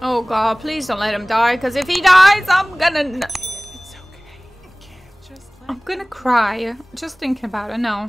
Oh god, please don't let him die, because if he dies, I'm gonna... It's okay. Can't just let I'm gonna cry. Just thinking about it, no.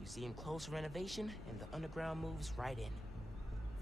You see him close renovation, and the underground moves right in.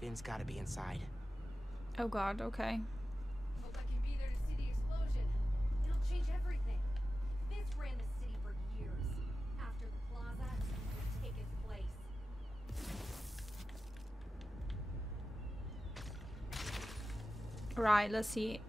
Phin's gotta be inside. Oh god, okay. Hope I can be there to see the explosion. It'll change everything. Right, let's see.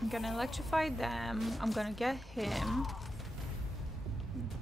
I'm gonna electrify them. I'm gonna get him.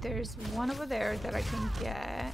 There's one over there that I can get.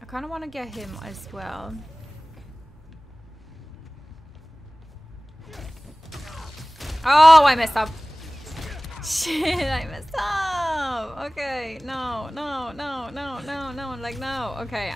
I kind of want to get him as well. Oh, I messed up. Shit, I messed up. Okay, no, no, no, no, no, no, like no. Okay,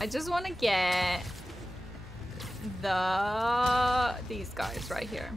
I just want to get the these guys right here.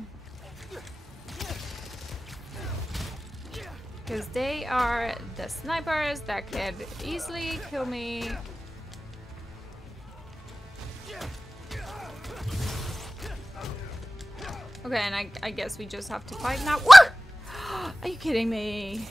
Because they are the snipers that could easily kill me. Okay, and I, I guess we just have to fight now. What? Are you kidding me?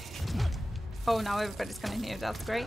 Oh, now everybody's coming here. That's great.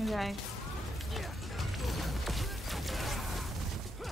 Okay.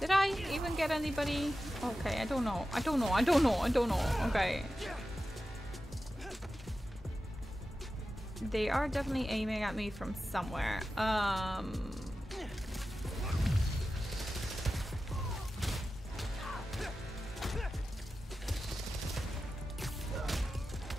Did I even get anybody? Okay, I don't know. I don't know. I don't know. I don't know. Okay. They are definitely aiming at me from somewhere. Um.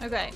Okay.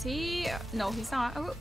Is he? No, he's not. Oh.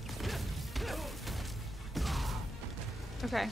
Okay.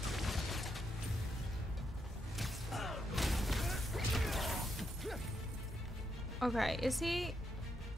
Okay, is he?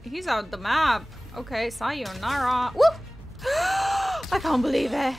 He's out the map. Okay, sayonara. Woo! I can't believe it.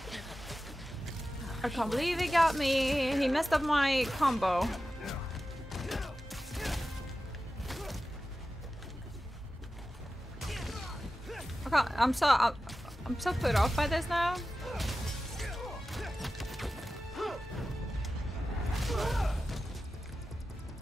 I can't believe he got me. He messed up my combo. I'm so I'm, I'm so put off by this now.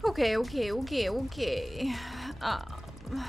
Okay, okay, okay, okay. Um,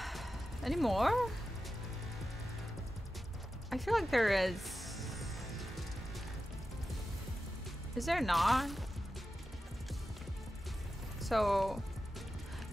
any more? I feel like there is. Is there not? So,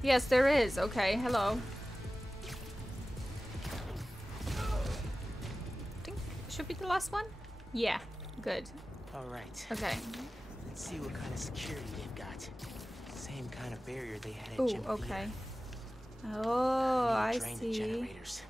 yes, there is. Okay, hello. Last one. Yeah, good. All right. Okay. Let's see what kind of security they've got. Same kind of barrier they had at Ooh, okay. Oh, I Need to drain the see.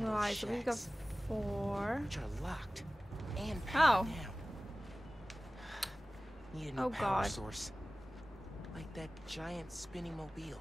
Right, so we've got four. which are locked and Oh. powered. Need a new Oh, power God. source. Like that giant spinning mobile.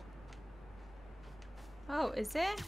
Oh, is it?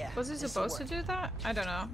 Yeah. Was he supposed to do that? I don't know.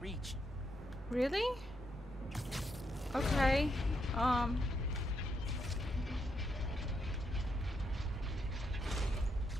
Reach. really? Okay. Um.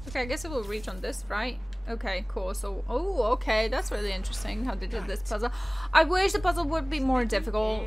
Okay, I guess it will reach on this, right? Okay, cool. So, oh, okay, that's really interesting how they did this puzzle. I wish the puzzle would be more difficult,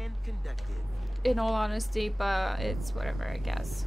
in all honesty, but it's whatever, I guess.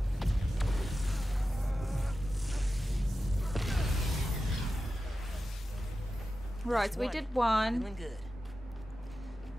Right, so we did one. Feeling good.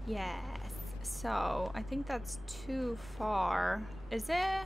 Yes. So I think that's too far. Is it?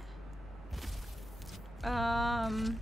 Um.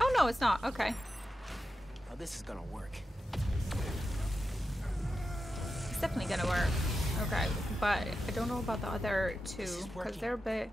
Oh no, it's not. Okay. Oh, this is gonna work. It's definitely gonna work. Okay, but I don't know about the other two because they're a bit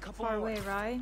Couple far more. away, right?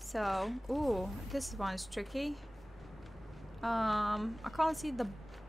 So, ooh, this one is tricky. Um, I can't see the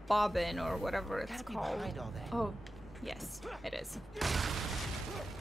bobbin or whatever it's called. all. Oh, yes, it is.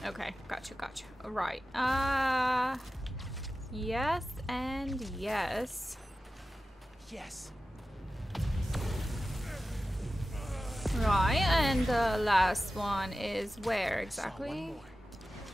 Okay, gotcha, gotcha. Right. Uh, yes and yes. Yes. Right, and the last one is where exactly?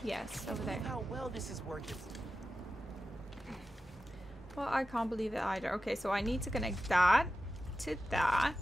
Yes, over there. How well this is working. Well, I can't believe it either. Okay, so I need to connect that to that,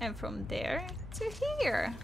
and from there to here.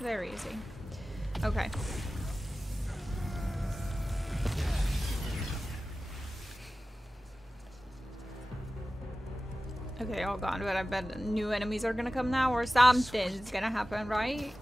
Very easy. Okay. Okay, oh all gone, but I bet new enemies are gonna come now, or something's gonna happen, right?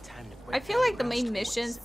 I feel like the main missions,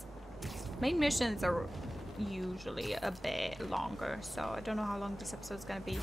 main missions are usually a bit longer, so I don't know how long this episode's gonna be.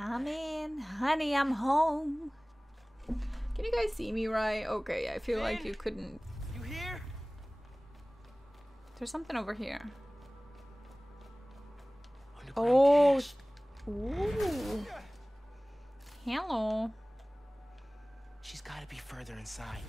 I'm in, honey, I'm home. Can you guys see me right? Okay, I feel like you couldn't. You here? There's something over here. Oh, ooh. Hello. She's got to be further inside.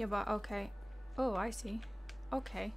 Yeah, but okay. Oh, I see. Okay.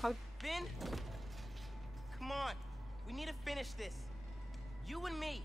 How Phin, come on. We need to finish this. You and me.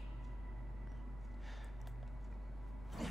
I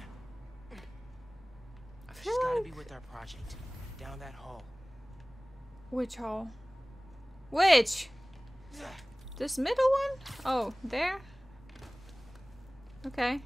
She's feel got to be with our project. Down that hall. which hole? Which? This middle one? Oh, there. Okay.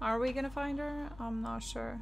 Are we gonna find her? I'm not sure.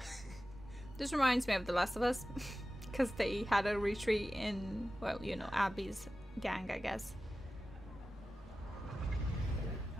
this reminds me of The Last of Us, because they had a retreat in, well, you know, Abby's gang, I guess.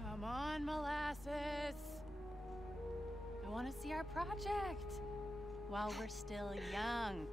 Come on, molasses. I want to see our project while we're still young.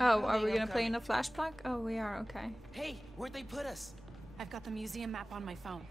Oh, are we gonna play in coming. a flashback? Oh, we are. Okay. Hey, where'd they put us? I've got the museum map on my phone.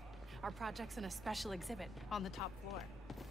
Our project's in a special exhibit on the top floor.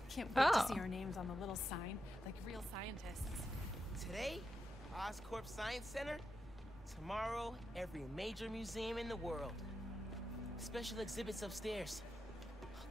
Can't wait Oh. to see our names on the little sign, like real scientists. Today, Oscorp Science Center. Tomorrow, every major museum in the world. Special exhibits upstairs.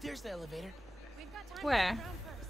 There's the elevator. We've got time Where? to look around first.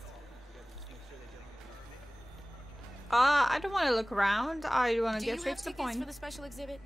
Uh, I don't want to look around. I want to Do get you straight have to the tickets point. for the special exhibit?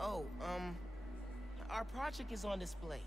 Oh, um, our project is on display.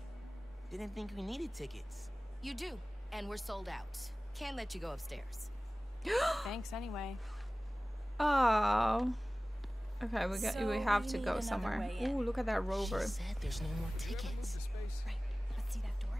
Didn't think we needed tickets. You do, and we're sold out. Can't let you go upstairs. Thanks anyway. Oh. Okay, we got we have we to go somewhere. way. Ooh, look at that rover. She said there's no more tickets. Right. Let's see that door.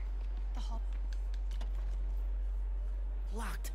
The hall. Locked.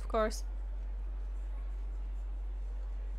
Of course.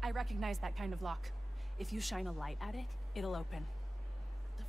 I recognize that kind of lock. If you shine a light at it, it'll open.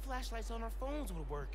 The flashlights on our phones would work,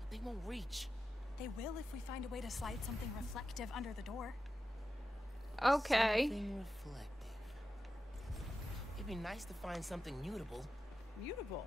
but they won't reach. They will if we find a way to slide something reflective under the door. Okay. Something reflective. It'd be nice to find something mutable. Mutable?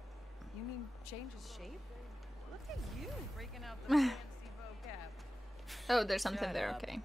You mean changes shape? Look at you breaking out the fancy vocab. Oh, there's something Shut there. up. Okay.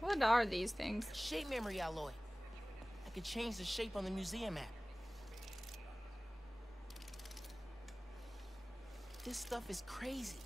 What are these things? Shape memory alloy. I could change the shape on the museum map. This stuff is crazy.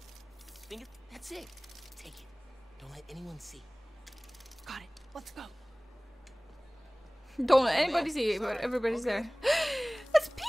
Think it, that's it. Take it. Don't let anyone see. Got it. Let's go. Don't let Oh, anybody man. see it, but everybody's Okay. there. it's Peter!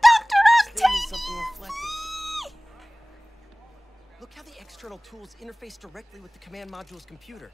Dr. Still need Octavius! something reflective. Look how the external tools interface directly with the command module's computer.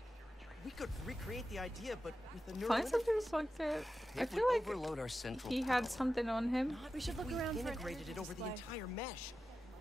We could recreate the idea, but with a neural Find something interface. reflective. I It feel would like overload our central he had something on him. Not We should look we around for an integrated it over the entire mesh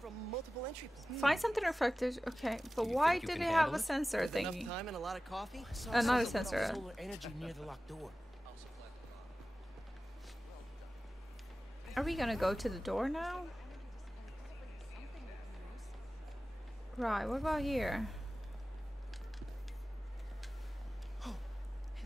from multiple entry points. Find hmm. something reflective. Okay, but why did can it have handle a sensor With enough thingy? time and a lot of coffee? I saw not a something with sensor. Solar energy near the locked door. Are we gonna go to the door now? Right, what about here?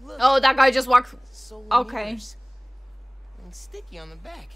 Look. Oh, that guy just walked. Solar okay. And sticky on the back.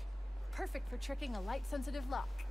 Perfect for tricking a light sensitive lock.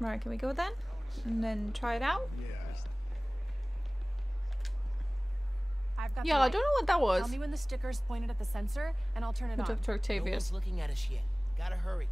Right, can we go then? And then try it out? I've got Yeah, I don't know what that was. Tell me when the sticker's pointed at the sensor, and I'll turn it on. Dr. Octavius. one's looking at us yet. Gotta hurry.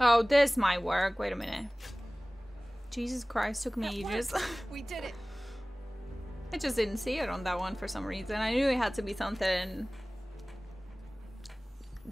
Oh, this might work. Wait a minute. Jesus Christ, took me ages. We did it. I just didn't see it on that one for some reason. I knew it had to be something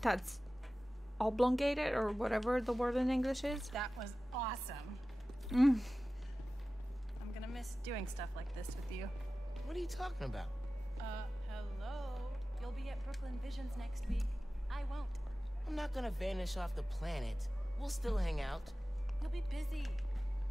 that's oblongated or whatever the word in English is. That was awesome. Mm. I'm gonna miss doing stuff like this with you. What are you talking about? Uh, hello? You'll be at Brooklyn Visions next week. I won't. I'm not gonna vanish off the planet. We'll still hang out. You'll be busy.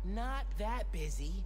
Not that busy.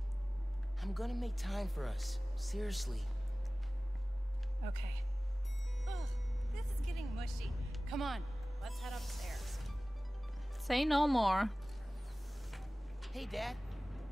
I'm gonna make time for us. Seriously. Okay. Ugh, this is getting mushy. Come on, let's head upstairs. Say no more. Hey, Dad.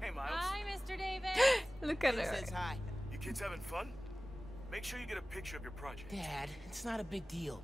Hey, Miles. Hi, Mr. Davis. Look at He her. says hi. You kids having fun? Make sure you get a picture of your project. Dad, it's not a big deal.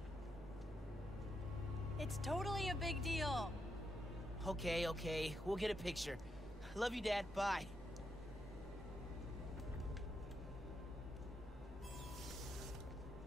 it's totally a big deal. Okay, okay. We'll get a picture. Love you, Dad. Bye.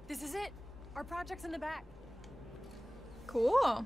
This is it. Our project's in the back. Cool.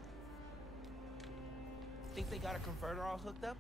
Think they got a converter all hooked up?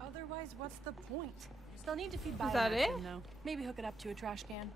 Otherwise, what's the point? Still need to feed Is that it? in, though. Maybe hook it up to a trash can.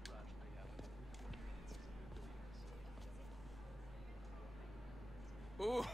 Oh, wait.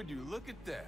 Would you look at that?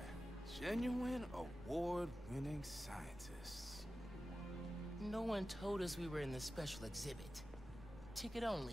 Genuine award-winning scientists. No one told us we were in the special exhibit. Ticket only.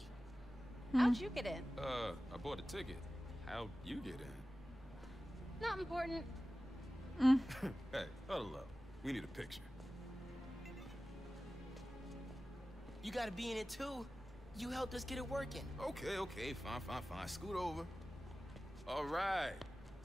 How'd you get in? Uh, I bought a ticket. How'd you get in? Not important. Hey, huddle up. We need a picture. You gotta be in it too. You helped us get it working. Okay, okay, fine, fine, fine. Scoot over. All right.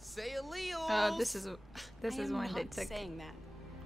Say a Leo. Uh, this is this I is when they took saying that.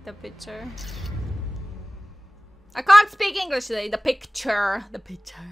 the picture. I can't speak English today. The picture. The picture.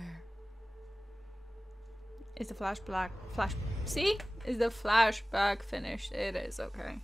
Is the flashback flash? See, is the flashback finished? It is okay.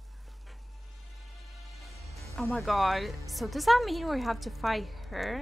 Oh my god. So does that mean we have to fight her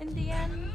in the end?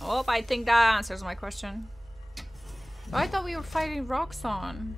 Oh, I think that answers my question. I thought we were fighting Roxxon.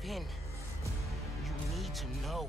Phin, you need to know.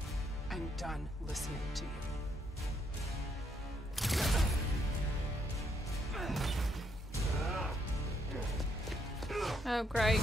I'm done listening to you. Oh, great.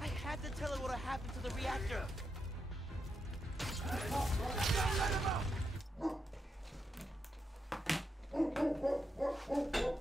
I had to tell her what happened to the reactor. Oh, oh.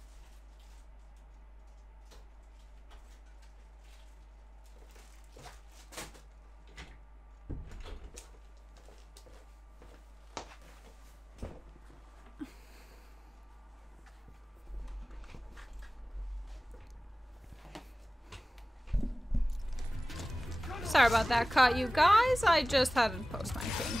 Sorry about that cut, you guys. I just had to post my thing.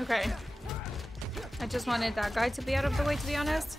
Okay. I just wanted that guy to be out of the way, to be honest.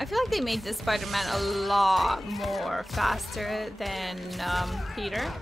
I feel like they made this Spider-Man a lot more faster than um, Peter.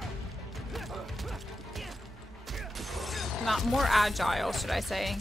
More agile, should I say.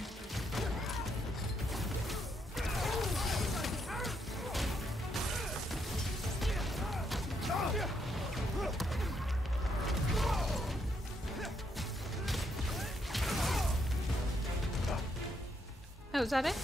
Oh, is that it?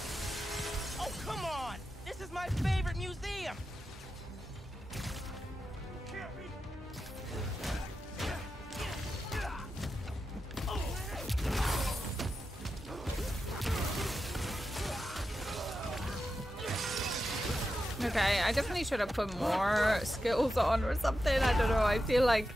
Should have put more skills on or something. I don't know. I feel like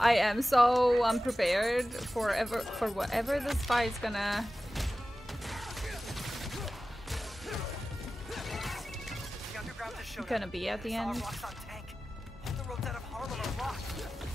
I am so unprepared for ever for whatever this fight's gonna. Gonna be at the end.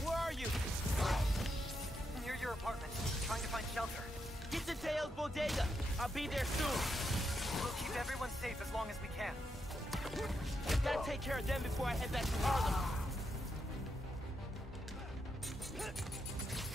Where are you? Near your apartment, trying to find shelter. Get to Teo's bodega. I'll be there soon. We'll keep everyone safe as long as we can. Gotta take care of them before I head back to Harlem.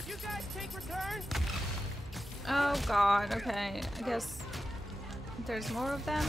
You guys take return? Oh god. Okay. I guess there's more of them.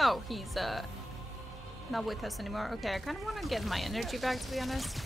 Oh, he's uh not with us anymore. Okay, I kind of want to get my energy back to be honest.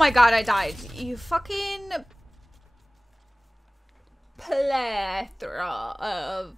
My god, I died. You fucking plethora of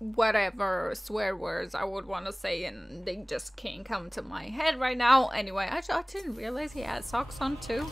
whatever swear words I would want to say and they just can't come to my head right now. Anyway, I, I didn't realize he had socks on too.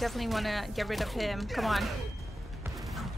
Definitely want to get rid of him. Come on.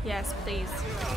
Yes, please.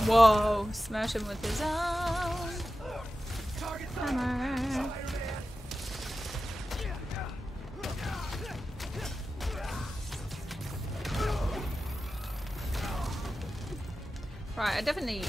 Whoa! Smash him with his own hammer. Right, I definitely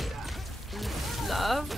love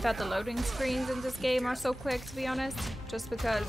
that the loading screens in this game are so quick, to be honest. Just because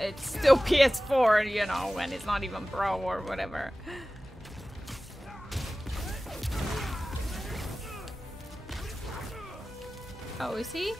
it's still PS4, you know, and it's not even Pro or whatever. Oh, is he?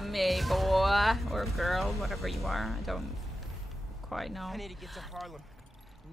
Didn't work with me, boy. Or girl, whatever you are. I don't quite know. I need to get to Harlem.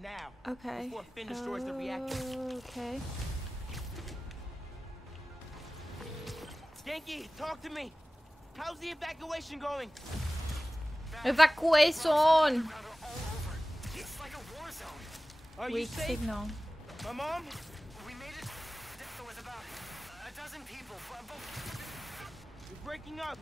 Now. Okay. Before Phin destroys the reactor. Okay. Ganke, talk to me. How's the evacuation going? Evacuation! It's like a war zone. Are you Weak safe? signal. My mom? We made it. There was about a dozen people. but- but- You're breaking up.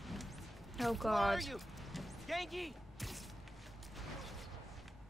Oh Where are god. you? Ganke!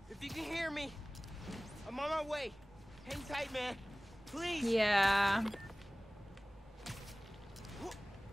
If you can hear me, I'm on my way. Hang tight, man. Please. Yeah.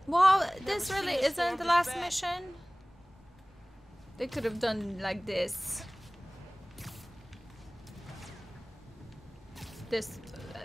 Well, this really isn't the last bad. mission. They could have done like this. This. Uh,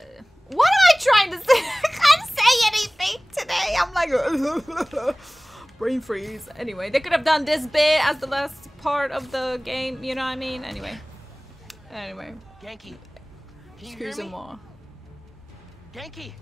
what am I trying to say? I can't say anything today. I'm like brain freeze. Anyway, they could have done this bit as the last part of the game. You know what I mean? Anyway. Anyway. Ganke, can you hear me? Excusez-moi. Ganke!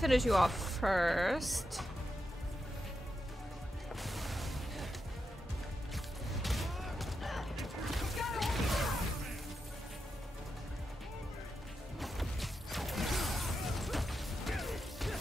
Finish you off first?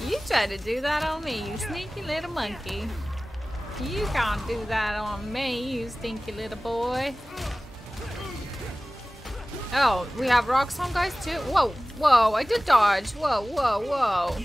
You try to do that on me, you sneaky little monkey. You can't do that on me, you stinky little boy. Oh, we have Roxxon guys too? Whoa, whoa, I did dodge. Whoa, whoa, whoa.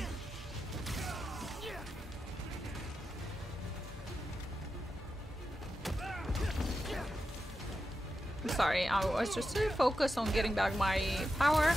I'm sorry, I was just too focused on getting back my power.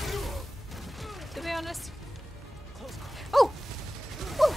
To be honest. Oh! Oh!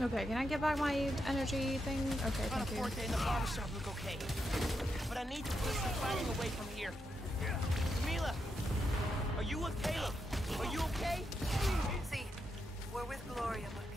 Okay, can I get back my energy thing? Okay, thank you. in the barbershop look okay. But I need to put some fighting away from here. Camila, are you with Caleb? Are you okay? See, we're with Gloria, but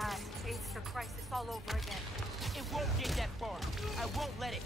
kid, bad. It's the crisis all over again. It won't get that far. I won't let it.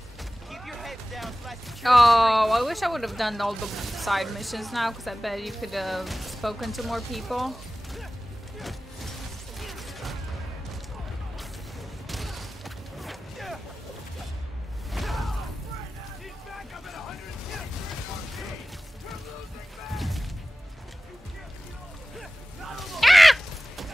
Keep your heads down so I secure Oh, I wish I would have done all the side missions now, because I bet you could have spoken to more people.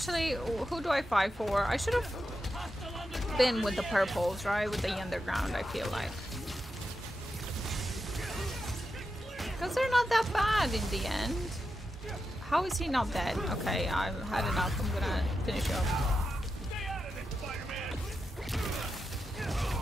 Actually, who do I fight for? I should have been with the purples, right? With the underground, I feel like. Because they're not that bad in the end. How is he not dead? Okay, I've had enough. I'm gonna finish off.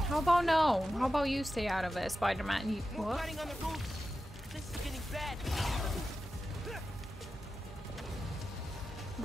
How about no? How about you stay out of it, Spider-Man? What?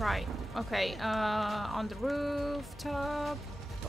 Right. Okay. Uh, on the rooftop.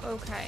Okay.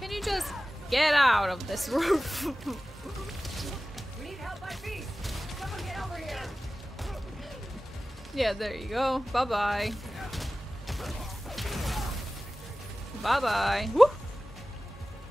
Can you just get out of this roof? Yeah, there you go. Bye bye. Bye bye. Woo!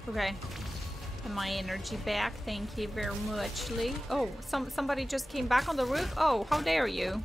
Okay. My energy back. Thank you very much, Lee. Oh, some somebody just came back on the roof. Oh, how dare you?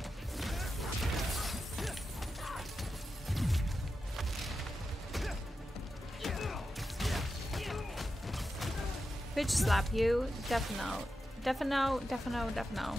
Bitch slap you. Defino. Defino, defino, defino.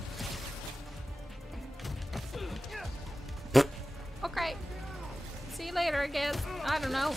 Okay. See you later, I guess. I don't know.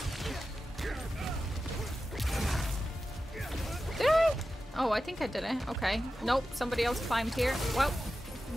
Oh, I think I did it. Okay. Nope, somebody else climbed here. Well,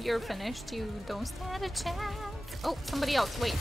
you're finished. You don't stand a chance. Oh, somebody else. Wait.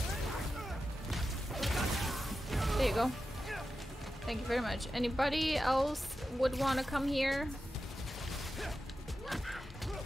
There you go. Thank you very much. Anybody else would want to come here?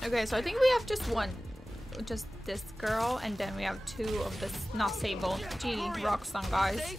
Okay, so I think we have just one. Just this girl, and then we have two of this, not Sable. Gee, Roxxon, guys.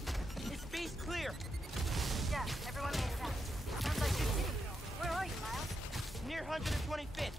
125th.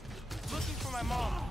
Looking for my mom.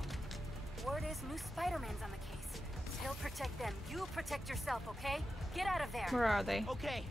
Word is new Spider-Man's on the case. He'll protect them. You protect yourself, okay? Get out of there. Where are they? Okay.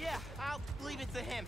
Yeah, I'll leave it to him.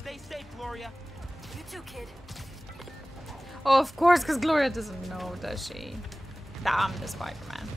Stay safe, Gloria. You too, kid. Oh, of course, because Gloria doesn't know, does she? That I'm the Spider-Man.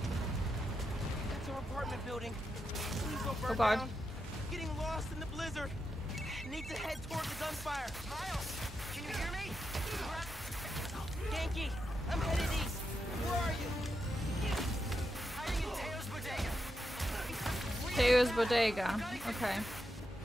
That's our apartment building. Please don't oh, burn Oh, God. down. Getting lost in the blizzard. Need to head toward the gunfire. Miles, can you hear me? Ganke, I'm headed east. Where are you? Hiding in Teo's bodega. Teo's Bodega. Okay.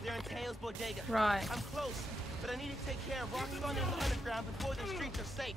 They're in Teo's bodega. Right. I'm close, but I need to take care of and the underground before the streets are safe.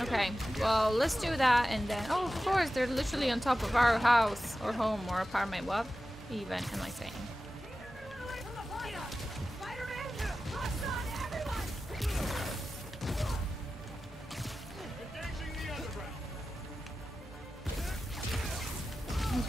Okay, well, let's do that and then... Oh, of course, they're literally on top of our house or home or apartment. What even am I saying?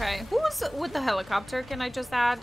Okay, who was with the helicopter? Can I just add?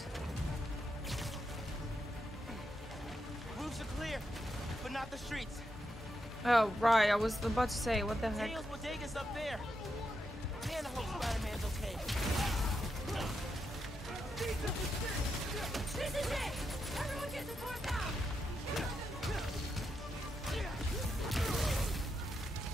Roofs are clear, but not the streets. Oh, right, I was about to say, what the heck? Daniel's bodega's up there. Man, I hope Spider-Man's okay. This is it! Everyone get the force out!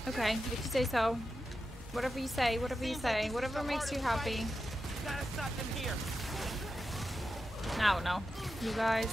Okay, if you say so. Whatever you say, whatever you say, whatever makes you hardest happy. Gotta stop them here. No, no. You guys.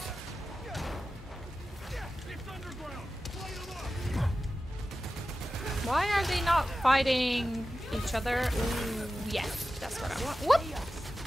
Why are they not fighting each other? Ooh, yes, that's what I want. Whoop!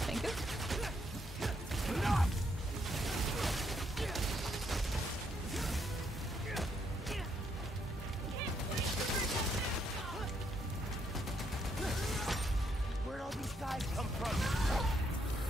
Thank you.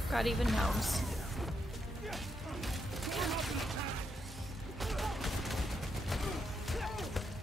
God even knows.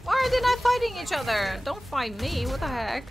Why are they not fighting each other? Don't fight me. What the heck?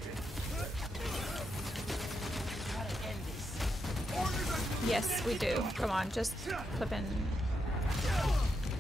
Yes, we do. Come on, just flippin'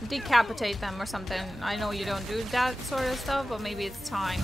decapitate them or something. I know you don't do that sort of stuff, but maybe it's time.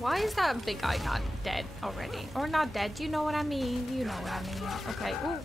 Why is that big guy not dead already? Or not dead, you know what I mean? You know what I mean. Okay, ooh.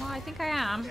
Well, I think I am.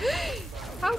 How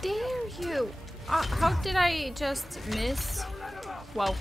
dare you? Uh, how did I just miss? Well,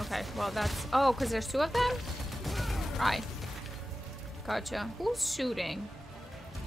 okay, well that's... Oh, because there's two of them? Right. Gotcha. Who's shooting?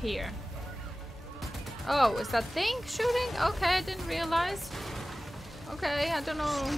Here. Oh, is that thing shooting? Okay, I didn't realize. Okay, I don't know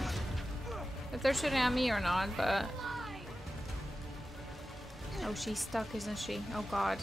if they're shooting at me or not, but... Oh, she's stuck, isn't she? Oh god.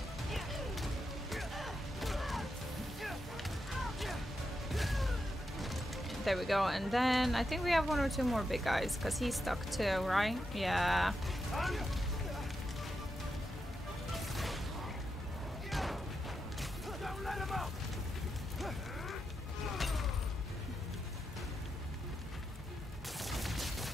There we go, and then I think we have one or two more big guys, because he's stuck too, right? Yeah.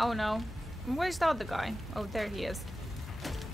Oh no. Where's the other guy? Oh, there he is.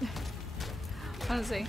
Honestly.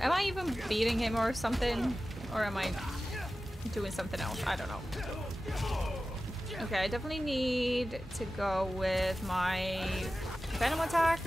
Am I even beating him or something? Or am I doing something else? I don't know. Okay, I definitely need to go with my venom attack.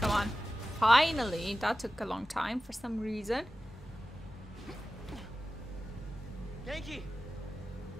Come on. Finally! That took a long time for some reason. Ganke!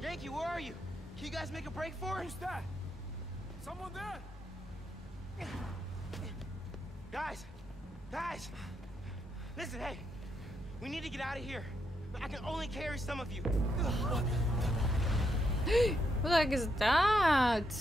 Ganke, where are you? Can you guys make a break for it? Who's that? Someone there? Guys! Guys! Listen, hey! We need to get out of here. I can only carry some of you. What the heck is that?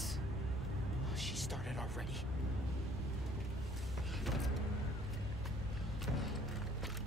She started already.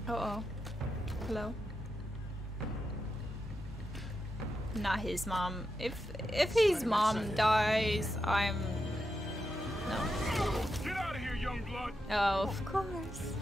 Uh oh. Hello. Not his mom. If if his mom dies, I'm no. Get out of here, young blood! Oh, of course.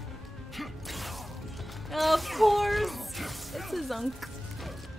Oh, of course. It's his uncle.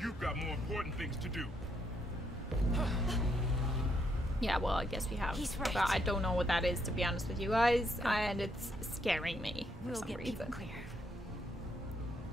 You've got more important things to do. Yeah, well, I guess we have. He's right. But I don't know what that is, to be honest with you guys, and it's scaring me for We'll some get reason. people clear.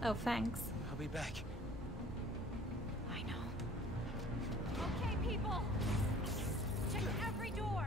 Oh, thanks. I'll be back. People. Check every door.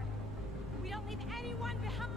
We don't leave anyone behind.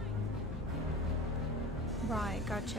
Right, gotcha.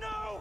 No!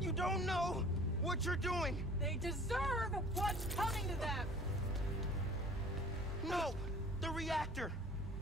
You don't know what you're doing. They deserve what's coming to them. No, the reactor.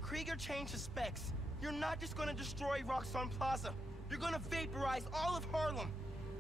Krieger changed the specs. You're not just gonna destroy Roxxon Plaza. You're gonna vaporize all of Harlem.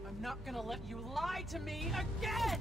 I'm not gonna let you lie to me again!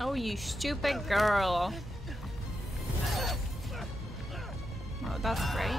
Oh, you stupid girl. Oh, that's great.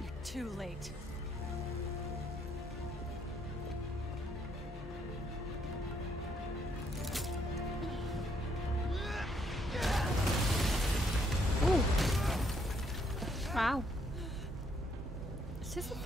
You're too late.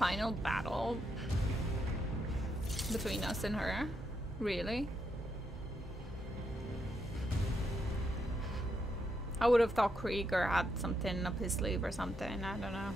Final battle between us and her? Really? I would have thought Krieger had something up his sleeve or something. I don't know.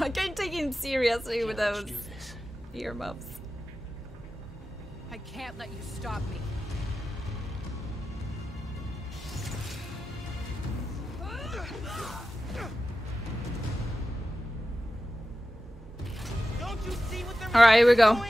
I can't take him seriously with Let's those earmuffs. I can't let you stop me. See what they're All right, here we go.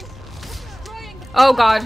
Oh god.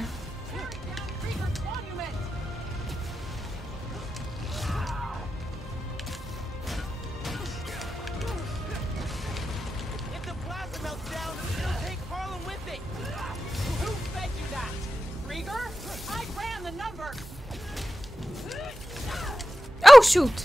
Oh down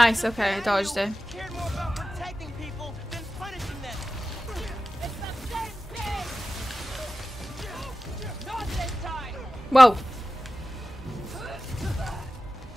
Nice. Okay, I dodged it. Cared more about protecting people than punishing them. It's the same thing! Not this time! Whoa.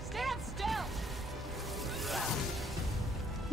Stand still!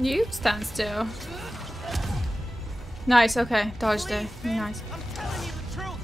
You stand still. Nice. Okay, dodged it. Please, man, Nice. I'm telling you the truth.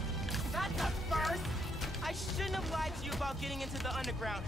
That's a first. I shouldn't have lied to you about getting into the underground.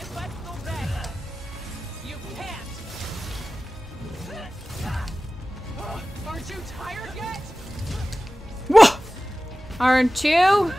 If I go back, You can't! Aren't you tired yet? Whoa. Aren't you?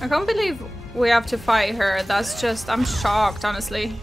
I can't believe we have to fight her. That's just, I'm shocked, honestly.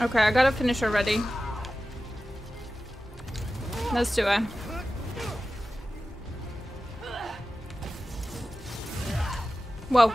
Okay, I gotta finish already. Let's do it. Whoa.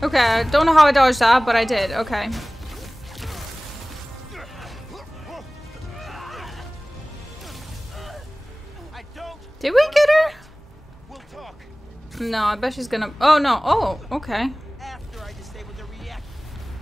Okay, I don't know how I dodged that, but I did. Okay. Did we get her? We'll No, I bet she's gonna. Oh no. Oh, okay.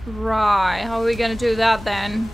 Right. How are we gonna do that then?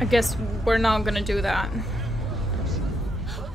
I guess we're not gonna do that.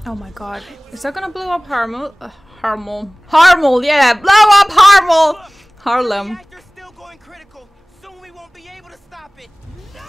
Oh my god. Is that gonna blow up Harmel? Uh, Harmel. Harmel, yeah! Blow up Harmel! Harlem. Still going critical. Soon we won't be able to stop it. No!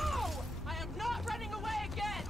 I am not running away again!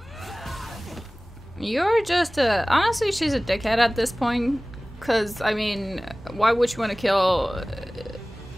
You're just a. Honestly, she's a dickhead at this point. Because, I mean, why would you want to kill,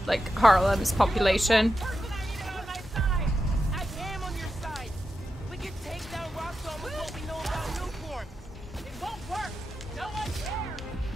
like, Harlem's population?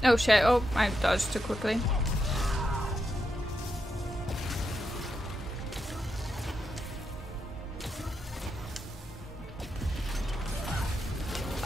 Oh shit, oh, I dodged too quickly.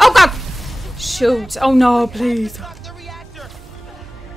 Oh god! Shoot, oh no, please. Stop the reactor.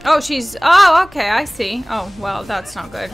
Oh, she's, oh, okay, I see. Oh, well, that's not good.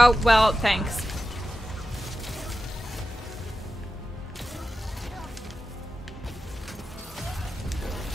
Oh, well, thanks.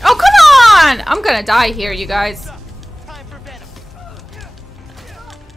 Oh, come on! I'm gonna die here, you guys.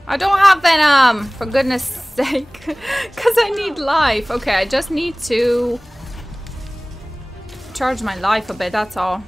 I don't have venom, for goodness sake. Because I need life. Okay, I just need to charge my life a bit, that's all.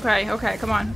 Okay, okay, come on.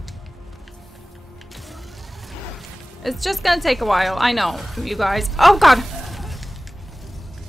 It's just gonna take a while. I know, you guys. Oh, God!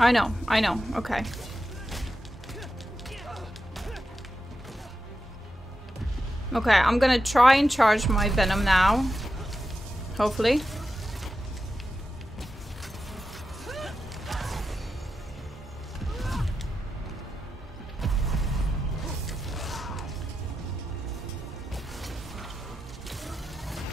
I know, I know. Okay. Okay, I'm gonna try and charge my Venom now. Hopefully.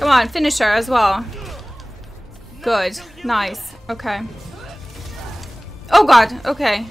Come on, finish her as well. Good. Nice. Okay. Oh god, okay.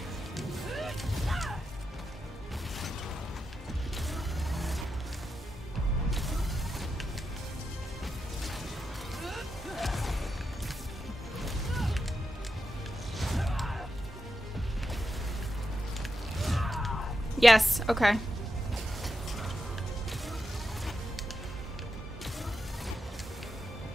Yes, okay.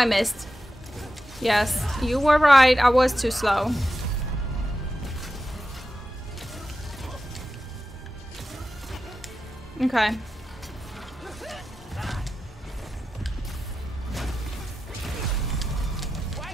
I missed. Yes, you were right. I was too slow. Okay.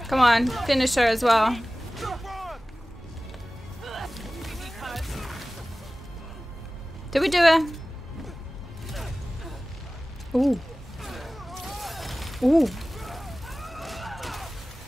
Come on, finish her as well. Did we do it?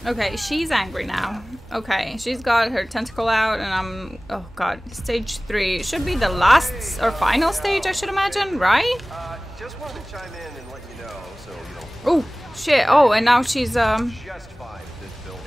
Okay, she's angry now. Okay, she's got her tentacle out and I'm... Oh god, stage 3. Should be the last or final stage, I should imagine, right? Uh, just wanted to chime in and let you know so you. Oh, shit. Oh, and now she's, um... Just fine this building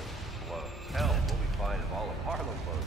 blows. Hell, we'll be fine if all of Harlem blows.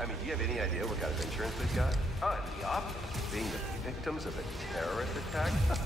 I mean, do you have any idea what kind of insurance we've got? Uh, the opposite. Being the victims of a terrorist attack?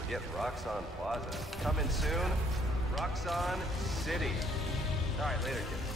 Forget Roxxon Plaza. Coming soon, Roxxon City. Alright, later, kids.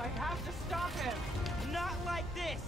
I have to stop him! Not like this!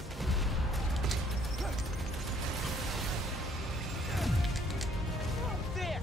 There!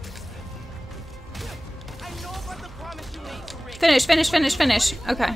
I know about the promise you made to Rick. Finish, finish, finish, finish. Okay.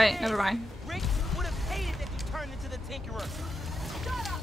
Okay, never mind. Rick would have hated that you turned into the Tinkerer. Shut up!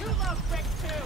You love Rick too.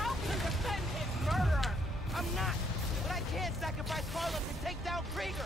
How can you defend his murderer? I'm not, but I can't sacrifice Harlem to take down Krieger.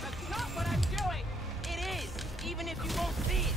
That's not what I'm doing. It is, even if you won't see it.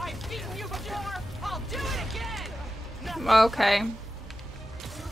I've beaten you before. I'll do it again. Okay.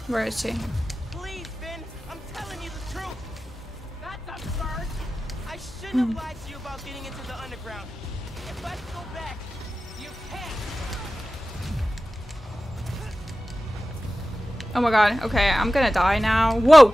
Where is she? Oh my god. Okay, I'm gonna die now. Whoa!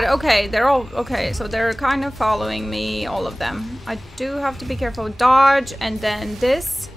God, okay, they're all, okay, so they're kind of following me, all of them. I do have to be careful. Dodge, and then this.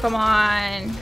Come on.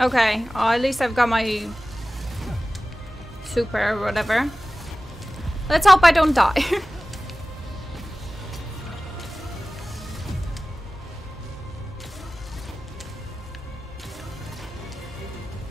Okay, oh, at least I've got my super whatever. Let's hope I don't die.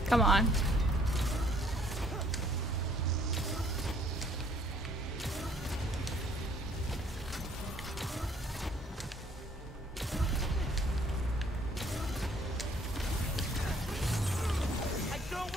Come on.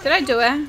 Did I do it?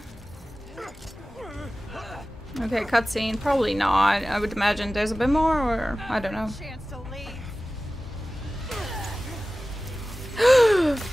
Okay, cutscene. Probably not. I would imagine there's a bit more, or I don't know.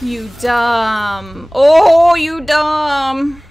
You dumb. Oh, you dumb.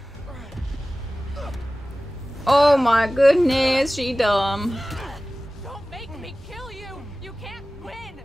Oh my goodness, she dumb. Don't make me kill you! You can't win!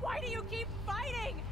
Why do you keep fighting?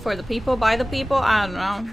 For the people, by the people? I don't know.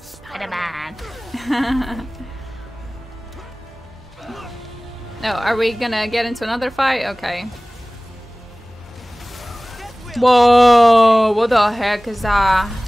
Spider-Man. no, are we gonna get into another fight? Okay. Whoa, what the heck is that?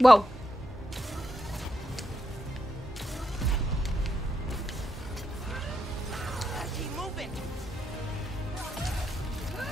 Whoa.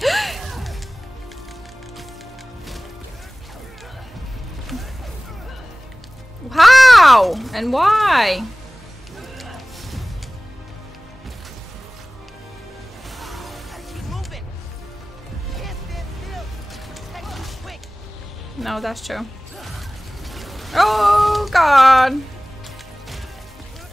How? And why? No, that's true. Oh, God.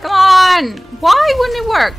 Come on. Why wouldn't it work?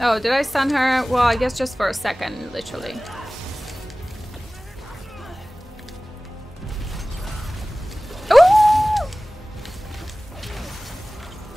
Oh, did I stun her? Well, I guess just for a second, literally.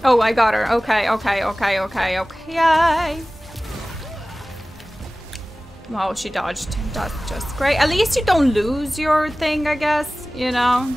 Oh, I got her. Okay, okay, okay, okay, okay. Wow, she dodged. That's just great. At least you don't lose your thing, I guess, you know?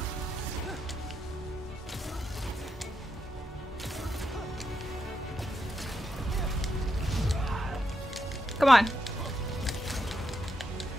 Come on.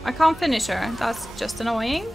I can't finish her. That's just annoying.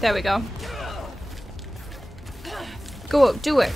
There we go. Go, do it.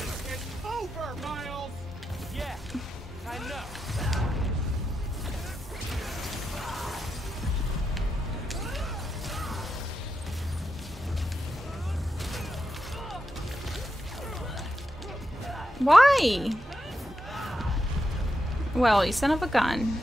Well, you son of a gun.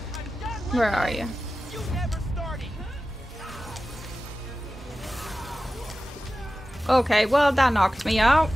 Where are you? Okay, well, that knocked me out.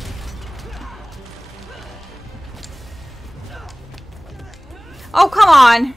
Oh, come on!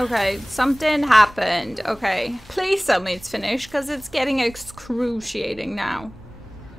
Okay, something happened. Okay, please tell me it's finished, because it's getting excruciating now.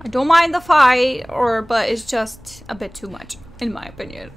I don't mind the fight, or but it's just a bit too much, in my opinion.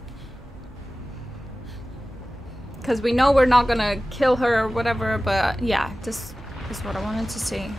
Because we know we're not gonna kill her or whatever, but yeah, this is what I wanted to see.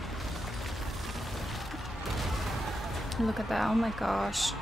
Look at that, oh my gosh.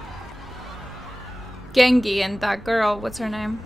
Ganke and that girl, what's her name?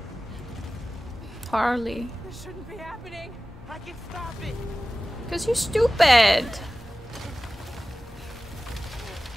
Harley. This shouldn't be happening! I can stop it! Because you're stupid.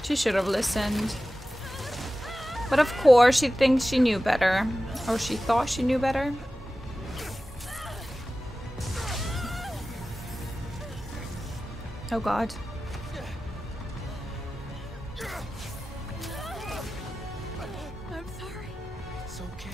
She should have listened. But of course, she thinks she knew better. Or she thought she knew better. Oh god. I'm sorry. It's okay.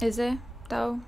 Is it? Though.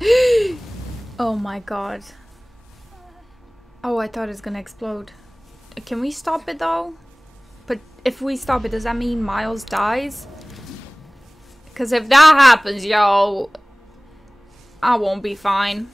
oh my god. Oh, I thought it was gonna explode. Can we stop it though? But if we stop it, does that mean Miles dies? Because if that happens, yo, I won't be fine.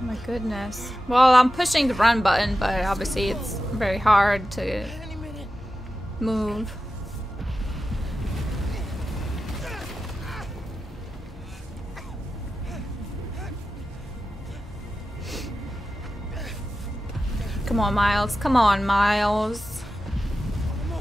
Oh my goodness. Well, I'm pushing the run button, but obviously it's very hard to. Move. Come on, Miles. Come on, Miles. Come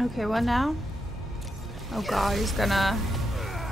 on. Okay, what now? Oh god, he's gonna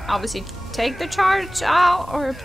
obviously take the charge out or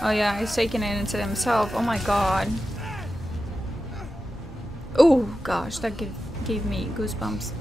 Oh yeah, he's taking it into himself. Oh my god. Oh gosh, that gave, gave me goosebumps.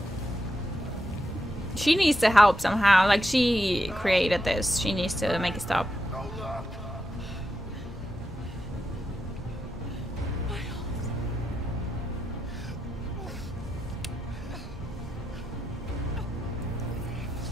She needs to help somehow. Like she created this. She needs to make it stop.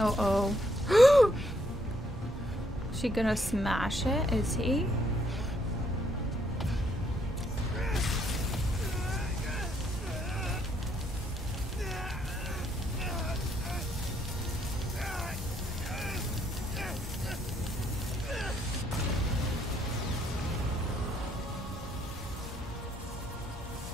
Oh oh. she gonna smash it? Is he?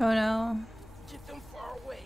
Oh no. Get them far away.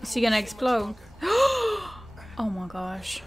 Is he gonna hold this much explode? oh my gosh.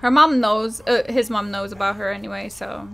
Her mom knows, uh, his mom knows about her anyway, so.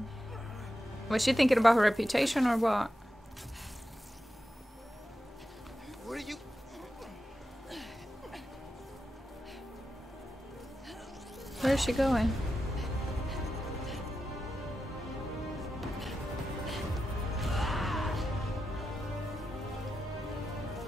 Was she thinking about her reputation or what? What are you? Where is she going?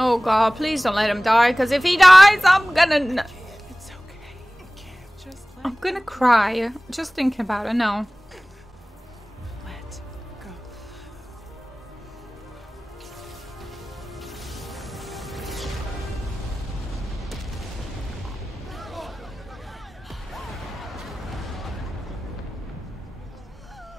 Oh god, please don't let him die, because if he dies, I'm gonna... It's okay. You can't just let, I'm gonna cry. Just thinking about it, no.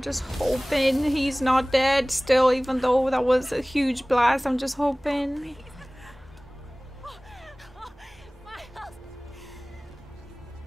I'm just hoping he's not dead still, even though that was a huge blast. I'm just hoping.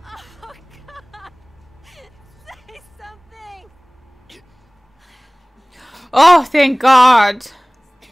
Oh! Oh, thank God. I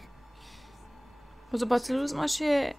was about to lose my shit.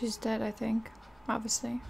She's dead, I think. Obviously.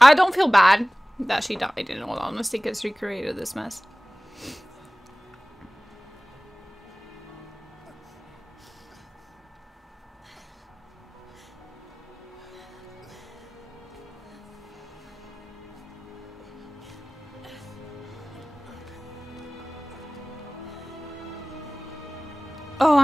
I don't feel bad that she died, in all honesty, because she created this mess.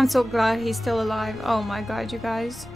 I'm so glad he's still alive. Oh my god, you guys.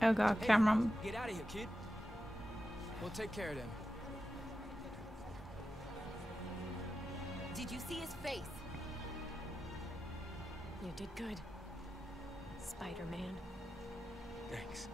Oh god, camera. Get out of here, kid. We'll take care of them. Did you see his face? You did good. Spider-Man. Thanks.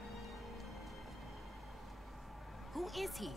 Who is he?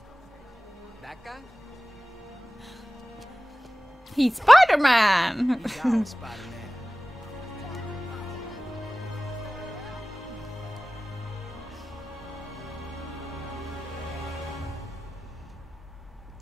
That guy? He's Spider-Man! He's Spider-Man.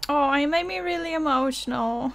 oh, it made me really emotional.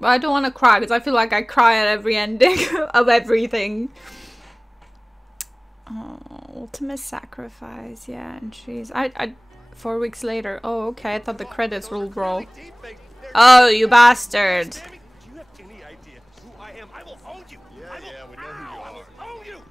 But I don't want to cry because I feel like I cry at every ending of everything. Ultimate sacrifice. Yeah, and she's I I four weeks later. Oh, okay. I thought the credits will roll. Oh, you bastard! Do you have any idea who I am? I will own you. Yeah, I will, yeah, we know who you I will own you.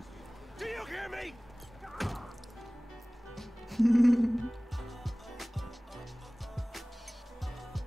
Do you hear me?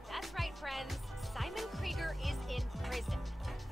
That's right, friends. Simon Krieger is in prison.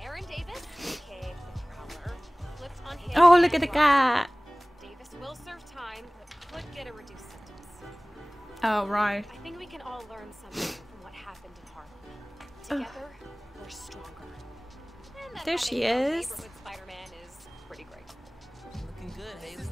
Aaron Davis, the Prowler, flipped on him. Oh, look at the Rob. Oh right. I think we can all learn something from what happened in Harlem. Together, we're stronger. And There she is. neighborhood Spider-Man is pretty great. Looking good, Hailey.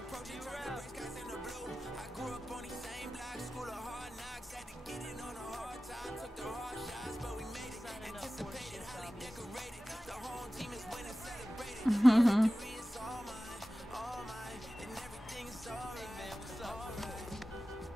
approaching. Turn the red skies into blue. I grew up on these same blocks. School of hard knocks. Had to get it on a hard time. Took the hard shots, but we made it. Anticipated, highly decorated. The whole team is winning, celebrated. Victory is all mine, all mine, and everything is alright. man, what's up?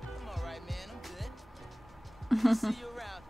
I'm alright, man. I'm good. See you around.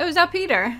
Oh, is that Peter?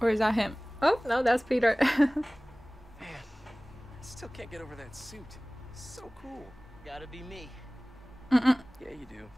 Or is that him? Oh no, that's Peter. Man, I still can't get over that suit. So cool. Gotta be me. Mm-mm. Yeah, you do.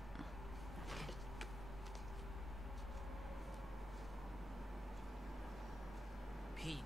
Pete,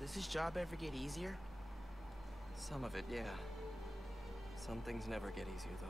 does this job ever get easier? Some of it, yeah. Some things never get easier, though.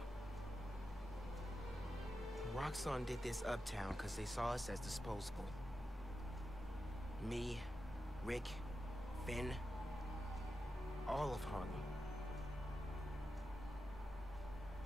Roxxon did this uptown because they saw us as disposable. Me, Rick, Phin, all of Harlem.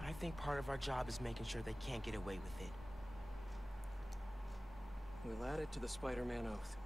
I think part of our job is making sure they can't get away with it. We'll add it to the Spider-Man oath.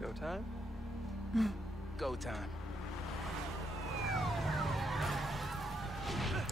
Go time? Go time.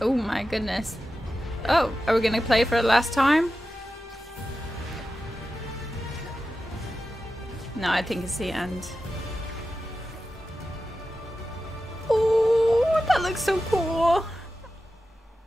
oh my goodness. Oh, are we gonna play for the last time? No, I think it's the end. Oh, that looks so cool.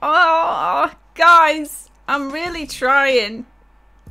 Oh, guys, I'm really trying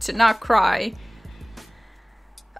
to not cry.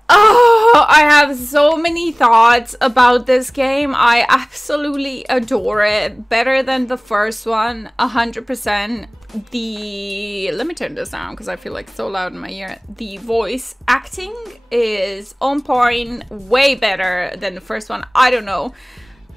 Oh, I have so many thoughts about this game. I absolutely adore it. Better than the first one, 100%. The. Let me turn this down because I feel like so loud in my ear. The voice acting is on point, way better than the first one. I don't know.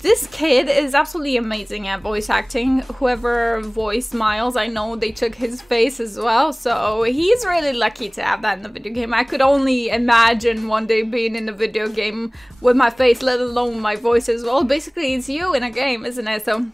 This kid is absolutely amazing at voice acting. Whoever voiced Miles, I know they took his face as well. So he's really lucky to have that in the video game. I could only imagine one day being in a video game with my face, let alone my voice as well. Basically, it's you in a game, isn't it? So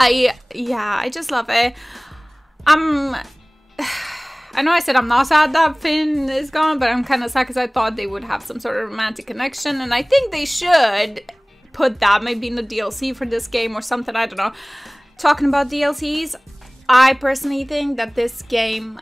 I, yeah, I just love it. I'm. I know I said I'm not sad that Phin is gone, but I'm kind of sad because I thought they would have some sort of romantic connection, and I think they should put that maybe in the DLC for this game or something. I don't know. Talking about DLCs, I personally think that this game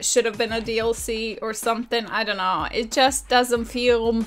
should have been a DLC or something. I don't know. It just doesn't feel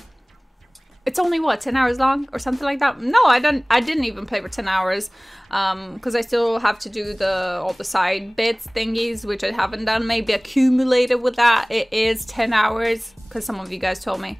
it's only what 10 hours long or something like that? No i don't i didn't even play for 10 hours um because i still have to do the all the side bits thingies which i haven't done. Maybe accumulated with that. It is 10 hours because some of you guys told me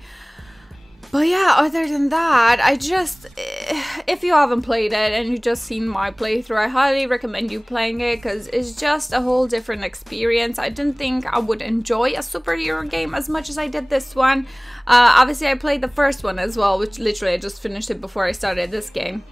but yeah, other than that, I just, eh, if you haven't played it and you've just seen my playthrough, I highly recommend you playing it because it's just a whole different experience. I didn't think I would enjoy a superhero game as much as I did this one. Uh, obviously, I played the first one as well, which literally I just finished it before I started this game.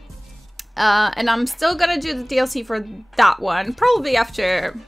Uh, and I'm still gonna do the DLC for that one, probably after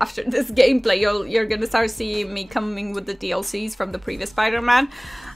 after this gameplay. You'll, you're gonna start seeing me coming with the DLCs from the previous Spider-Man.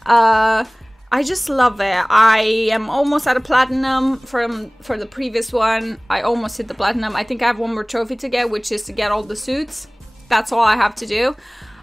Uh, I just love it. I am almost at a platinum from for the previous one. I almost hit the platinum. I think I have one more trophy to get, which is to get all the suits. That's all I have to do.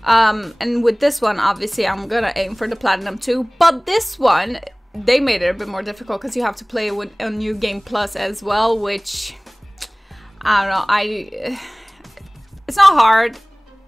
Um, and with this one, obviously, I'm gonna aim for the platinum too. But this one, they made it a bit more difficult because you have to play with a new game plus as well, which I don't know. I it's not hard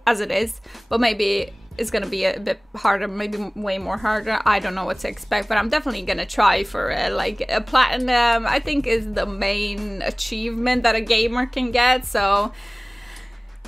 as it is, but maybe is to be a bit harder, maybe way more harder. I don't know what to expect, but I'm definitely to try for it. Like a platinum, I think is the main achievement that a gamer can get. So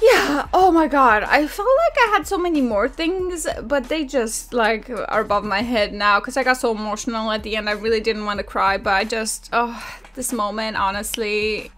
yeah, oh my god, I felt like I had so many more things, but they just like are above my head now because I got so emotional at the end. I really didn't want to cry, but I just, oh, this moment honestly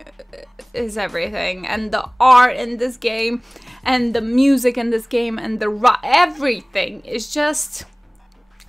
is everything. And the art in this game and the music in this game and the everything is just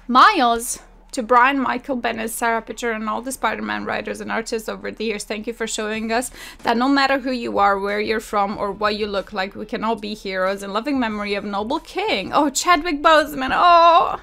miles to Brian, Michael, Bendis, Sara Pichelli, and all the Spider-Man writers and artists over the years. Thank you for showing us that no matter who you are, where you're from, or what you look like, we can all be heroes in loving memory of Noble King. Oh, Chadwick Boseman. Oh,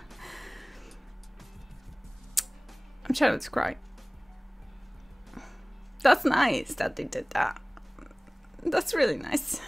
I'm trying not to cry. That's nice that they did that. That's really nice.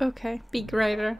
Okay, be greater.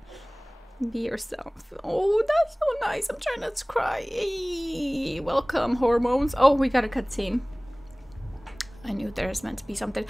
Be yourself. Oh, that's so nice. I'm trying not to cry. Welcome, hormones. Oh, we got a cutscene. I knew there's meant to be something.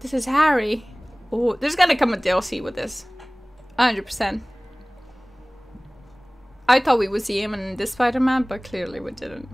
This is Harry. Oh, there's gonna come a DLC with this. 100%. I thought we would see him in this Spider-Man, but clearly we didn't.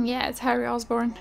Yeah, it's Harry Osborn.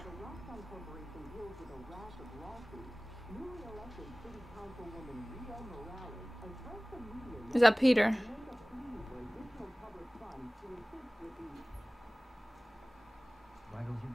Is that Peter?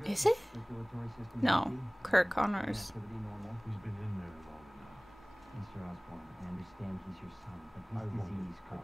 Is it? No, Curt Connors. Mr. Osborn, I understand he's your son, but his disease could.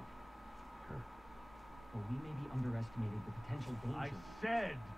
But we may be underestimating the potential danger. I said, get him out.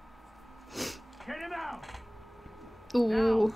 Ooh.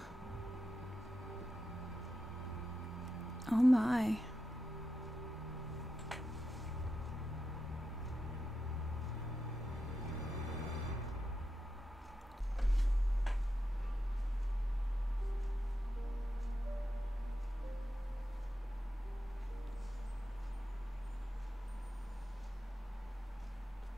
Oh my.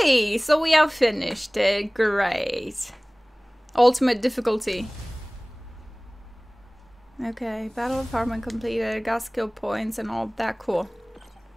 Okay, so we have finished it. Great. Ultimate difficulty. Okay, battle of apartment completed, got skill points and all that. Cool.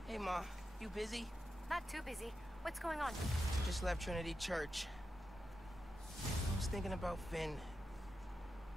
Hey, Ma. You busy? Not too busy. What's going on? Just left Trinity Church. I was thinking about Phin.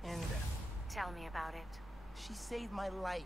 And... Uh, Tell me about it. She saved my life.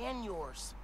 And yours.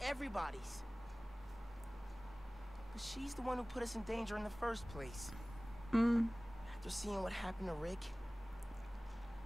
Everybody's. But she's the one who put us in danger in the first place. Mm. After seeing what happened to Rick,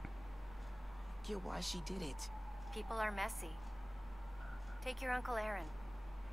I get why she did it. People are messy. Take your Uncle Aaron.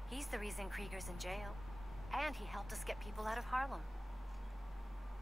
He's the reason Krieger's in jail. And he helped us get people out of Harlem.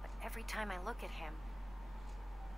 But every time I look at him,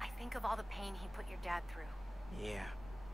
I think of all the pain he put your dad through. Yeah.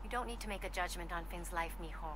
You don't need to make a judgment on Phin's life, mijo.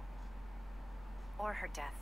Or her death.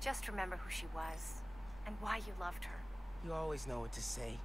Just remember who she was and why you loved her. You always know what to say.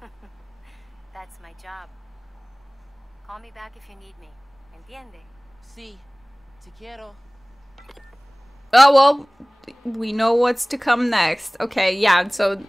That's my job. Call me back if you need me. Entiende? Si. te quiero. Oh well, we know what's to come next. Okay, yeah, so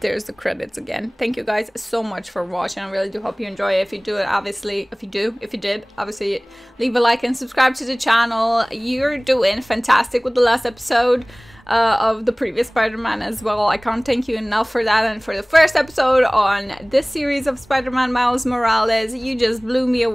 there's the credits again. Thank you guys so much for watching. I really do hope you enjoy it. If you do it, obviously, if you do, if you did, obviously leave a like and subscribe to the channel. You're doing fantastic with the last episode. Uh, of the previous Spider-Man as well. I can't thank you enough for that and for the first episode on this series of Spider-Man Miles Morales. You just blew me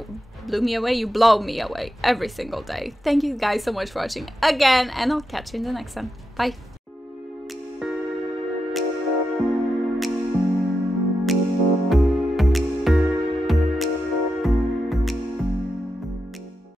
blew me away. You blow me away every single day. Thank you guys so much for watching again, and I'll catch you in the next one. Bye.